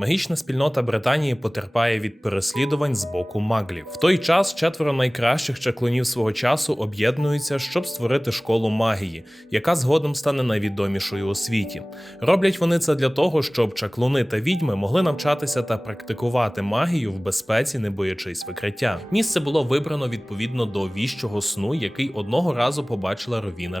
Магічна спільнота Британії потерпає від переслідувань з боку маглів. В той час четверо найкращих чаклунів свого часу об'єднуються, щоб створити школу магії, яка згодом стане найвідомішою у світі. Роблять вони це для того, щоб чаклуни та відьми могли навчатися та практикувати магію в безпеці, не боячись викриття. Місце було вибрано відповідно до віщого сну, який одного разу побачила Ровіна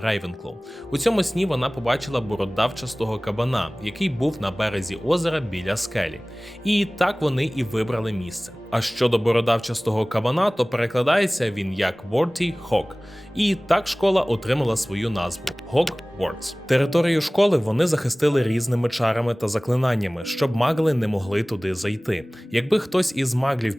Рейвенклоу. У цьому сні вона побачила бородавчастого кабана, який був на березі озера біля скелі. І так вони і вибрали місце. А щодо бородавчастого кабана, то перекладається він як Ворті Хок. І так школа отримала свою назву Hogwarts. Територію школи вони захистили різними чарами та заклинаннями, щоб магли не могли туди зайти. Якби хтось із маглів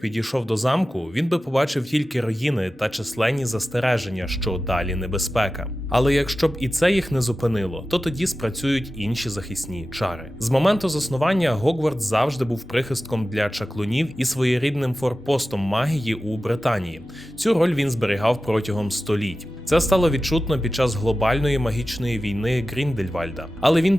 підійшов до замку, він би побачив тільки руїни та численні застереження, що далі небезпека. Але якщо б і це їх не зупинило, то тоді спрацюють інші захисні чари. З моменту заснування Гогвартс завжди був прихистком для чаклунів і своєрідним форпостом магії у Британії. Цю роль він зберігав протягом століть. Це стало відчутно під час глобальної магічної війни Гріндельвальда, але він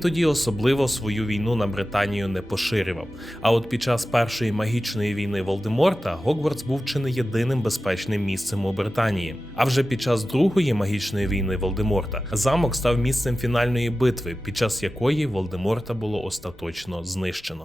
тоді особливо свою війну на Британію не поширював. А от під час першої магічної війни Волдеморта Гогвартс був чи не єдиним безпечним місцем у Британії. А вже під час другої магічної війни Волдеморта замок став місцем фінальної битви, під час якої Волдеморта було остаточно знищено.